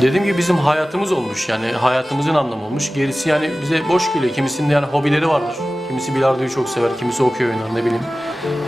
Dediğim gibi bizim hayatımız olmuş yani hayatımızın anlamı olmuş. Gerisi yani bize boş geliyor. Kimisinin yani hobileri vardır. Kimisi bilardoyu çok sever, kimisi okey oynar ne bileyim.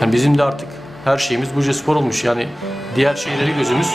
Yani bizim de artık her şeyimiz Buca Spor olmuş. Yani diğer şeyleri gözümüz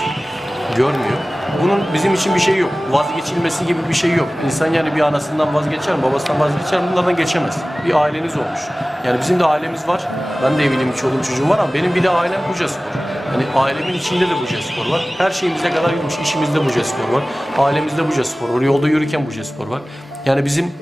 görmüyor. Bunun bizim için bir şey yok. Vazgeçilmesi gibi bir şey yok. İnsan yani bir anasından vazgeçer mi, babasından vazgeçer mi? Bunlardan geçemez. Bir aileniz olmuş. Yani bizim de ailemiz var. Ben de evliyim, çoluğum çocuğum var ama benim bir de ailem Buca Spor. Yani ailemin içinde de Buca Spor var. Her şeyimize kadar girmiş. İşimizde Buca Spor var. Ailemizde Buca Spor var. Yolda yürürken Buca Spor var. Yani bizim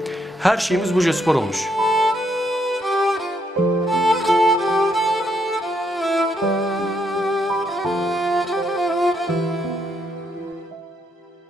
her şeyimiz Buca Spor olmuş.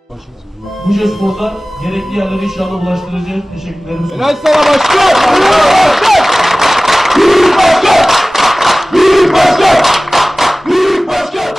Buca Spor'da gerekli yerlere inşallah ulaştıracağız. Teşekkürlerimi Helal sana başkan! Büyük başkan! Büyük başkan! Büyük başkan!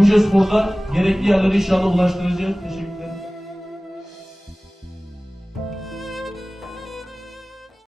Buca Spor'da gerekli yerlere inşallah ulaştıracağız. Teşekkürler.